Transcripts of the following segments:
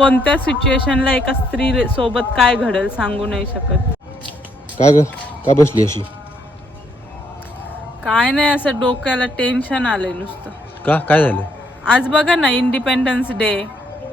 कोणत्या सिच्युएशनला एका स्त्री सोबत काय घडेल सांगू नाही शकत. का ग? का बसली अशी? काय नाही असं डोक्याला टेन्शन आलंय नुसतं. का? काय झालं? आज बघा ना इंडिपेंडन्स डे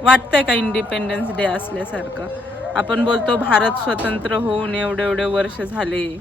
वाटतंय का इंडिपेंडन्स डे असल्यासारखं? आपण बोलतो भारत स्वतंत्र होऊन एवढे एवढे वर्ष झाले.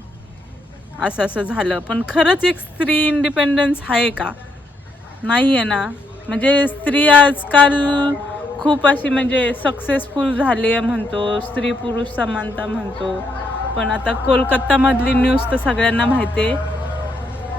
असं असं झालं. पण खरंच एक स्त्री इंडिपेंडन्स आहे का? नाही आहे ना. म्हणजे स्त्री आजकाल खूप अशी म्हणजे सक्सेसफुल झाली आहे म्हणतो स्त्री पुरुष समानता म्हणतो. पण आता कोलकातामधली न्यूज तर सगळ्यांना माहिती आहे.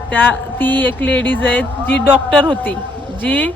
त्या ती एक लेडीज आहे जी डॉक्टर होती. जी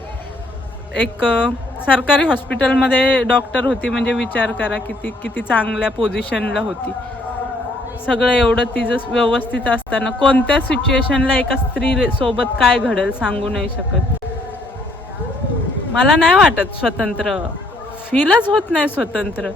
एक सरकारी हॉस्पिटलमध्ये डॉक्टर होती म्हणजे विचार करा किती किती चांगल्या पोझिशनला होती. सगळं एवढं तिचं व्यवस्थित असताना कोणत्या सिच्युएशनला एका स्त्री सोबत काय घडेल सांगू नाही शकत. मला नाही वाटत स्वतंत्र. फीलच होत नाही स्वतंत्र.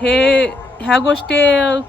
हे ह्या गोष्टी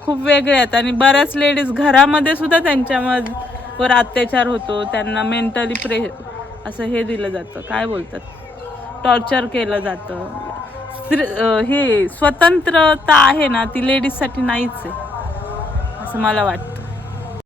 खूप वेगळ्या आहेत आणि बऱ्याच लेडीज घरामध्ये सुद्धा त्यांच्यावर वर अत्याचार होतो. त्यांना मेंटली प्रे असं हे दिलं जातं. काय बोलतात? टॉर्चर केलं जातं. स्त्री हे स्वतंत्रता आहे ना ती लेडीजसाठी नाहीच आहे. असं मला वाटतं.